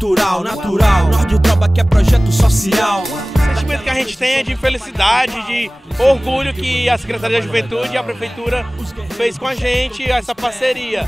natural, natural. Nord Droba que é projeto social. O sentimento que a gente tem é de felicidade, de orgulho que a Secretaria da Juventude e a Prefeitura fez com a gente essa parceria.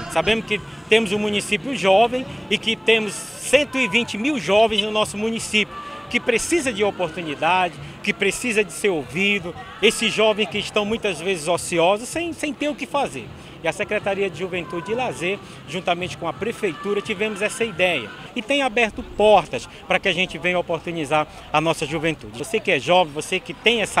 Sabemos que temos um município jovem e que temos 120 mil jovens no nosso município, que precisa de oportunidade, que precisa de ser ouvido, esses jovens que estão muitas vezes ociosos sem, sem ter o que fazer e a Secretaria de Juventude e Lazer, juntamente com a Prefeitura, tivemos essa ideia e tem aberto portas para que a gente venha oportunizar a nossa juventude. Você que é jovem, você que tem essa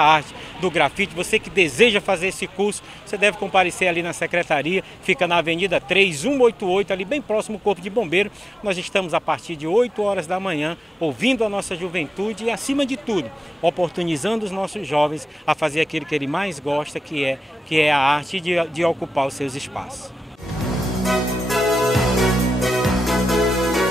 arte do grafite, você que deseja fazer esse curso, você deve comparecer ali na Secretaria, fica na Avenida 3188, ali bem próximo ao Corpo de Bombeiro. Nós estamos a partir de 8 horas da manhã, ouvindo a nossa juventude e, acima de tudo, oportunizando os nossos jovens a fazer aquilo que ele mais gosta, que é, que é a arte de, de ocupar o seus espaços.